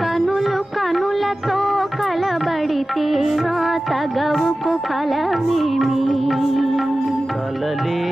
కనులు కనులతో కలబడితే ఆ తగవుకు ఫలమేమి? కలలే.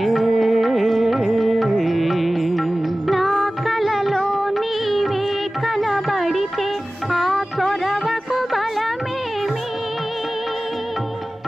నా కలలో నీవే కనబడితే ఆ చొరవకు బలమేమి?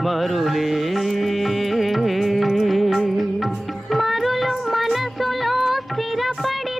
మరులే. మరులు మనసులో స్థిరపడితే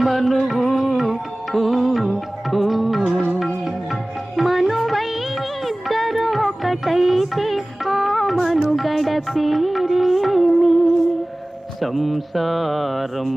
మనువు. మనువై ఇద్దరు ఒకటైతే ఆ మనుగడ పేరేమి? సంసారం.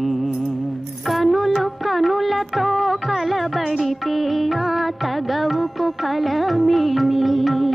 కనులు కనులతో కలబడితే ఆ తగవుకు కలమేమి